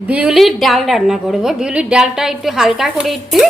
বিউলির ডাল রান্না করব। বিউলির ডালটা একটু হালকা করে একটু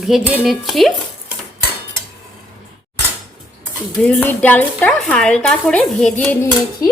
ভেজে নিচ্ছি। বিউলির ডালটা হালকা করে ভেজে নিয়েছি।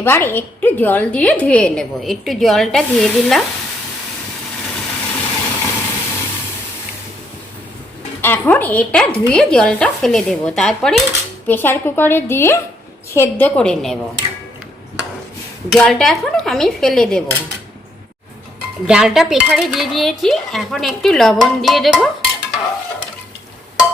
এবার একটু জল দিয়ে ধুয়ে নেব। একটু জলটা দিয়ে দিলাম। এখন এটা ধুয়ে জলটা ফেলে দেব। তারপরে প্রেশার কুকারে দিয়ে সেদ্ধ করে নেব। জলটা এখন আমি ফেলে দেব। ডালটা প্রেসারে দিয়ে দিয়েছি। এখন একটু লবণ দিয়ে দেব।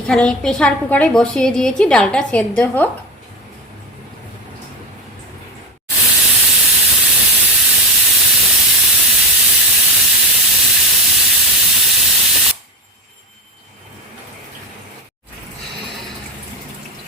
এখানে প্রেসার কুকারে বসিয়ে দিয়েছি, ডালটা সেদ্ধ হোক।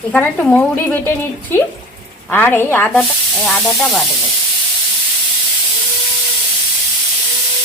এখানে একটু মৌরি বেটে নিচ্ছি। আর এই আদাটা এই আদাটা বাটবো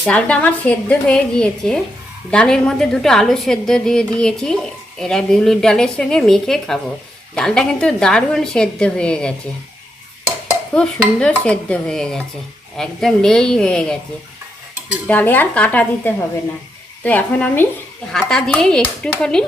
ডালটা আমার সেদ্ধ হয়ে গিয়েছে। ডালের মধ্যে দুটো আলু সেদ্ধ দিয়ে দিয়েছি। এরা বিউলির ডালের সঙ্গে মেখে খাব। ডালটা কিন্তু দারুণ সেদ্ধ হয়ে গেছে। খুব সুন্দর সেদ্ধ হয়ে গেছে। একদম লেই হয়ে গেছে। ডালে আর কাটা দিতে হবে না। তো এখন আমি হাতা দিয়ে একটুখানি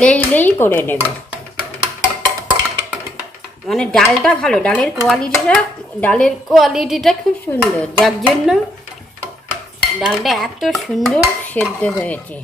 লেই লেই করে নেব। মানে ডালটা ভালো, ডালের কোয়ালিটিটা ডালের কোয়ালিটিটা খুব সুন্দর। যার জন্য ডালটা এত সুন্দর সেদ্ধ হয়েছে।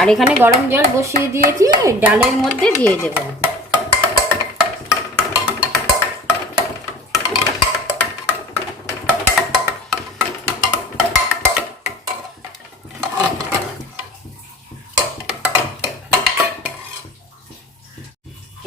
আর এখানে গরম জল বসিয়ে দিয়েছি, ডালের মধ্যে দিয়ে দেব।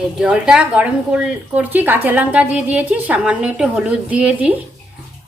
জলটা গরম কর- করছি, কাঁচা লঙ্কা দিয়ে দিয়েছি, সামান্য একটু হলুদ দিয়ে দিই।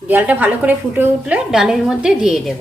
জলটা ভালো করে ফুটে উঠলে ডালের মধ্যে দিয়ে দেব।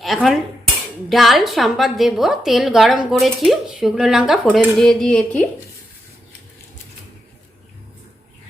এখন ডাল, সম্বাদ দেব। তেল গরম করেছি, শুকনো লঙ্কা ফোড়ন দিয়ে দিয়েছি।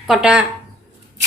কটা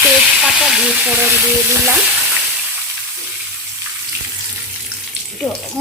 তেজপাতা দিয়ে ফোড়ন দিয়ে দিলাম।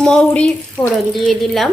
মৌরি ফোড়ন দিয়ে দিলাম।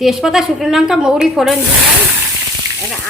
তেজপাতা, শুকনো লঙ্কা, মৌরি ফোড়ন দিলাম।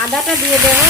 আদাটা দিয়ে দেবো,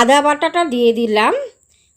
আদা আদা বাটাটা দিয়ে দিলাম।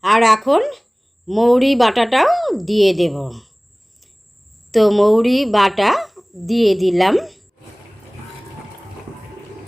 আর এখন মৌরি বাটাটাও দিয়ে দেব। তো মৌরি বাটা দিয়ে দিলাম।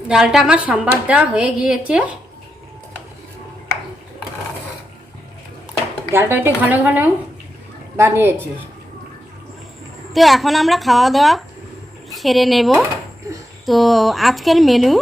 ডালটা আমার সম্বাদ দেওয়া হয়ে গিয়েছে। ডালটা একটু ঘন ঘন বানিয়েছি। তো এখন আমরা খাওয়া দাওয়া সেরে নেব। তো আজকের মেনু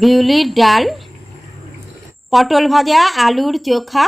বিউলির ডাল, পটল ভাজা, আলুর চোখা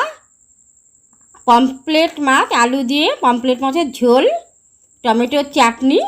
পমপ্লেট মাছ, আলু দিয়ে পমপ্লেট মাছের ঝোল টমেটোর চাটনি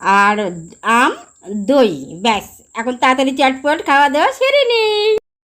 আর আম, দই, ব্যাস। এখন তাড়াতাড়ি চটপট খাওয়া দাওয়া সেরে নিই